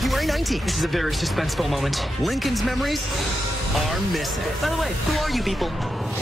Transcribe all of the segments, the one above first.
February 19th. This is a very suspenseful moment. Lincoln's memories are missing. By the way, who are you people?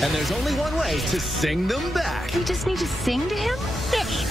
And there's only one way to sing them back. We just need to sing to him?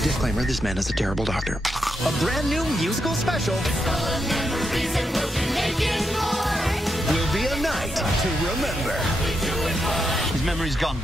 Disclaimer, this man is a terrible doctor. A brand new musical special will be a night to remember. His memory's gone.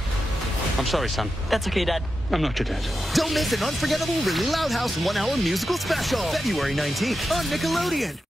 I'm sorry, son. That's okay, Dad. I'm not your dad. Don't miss an unforgettable Really Loud House one-hour musical special. February 19th on Nickelodeon.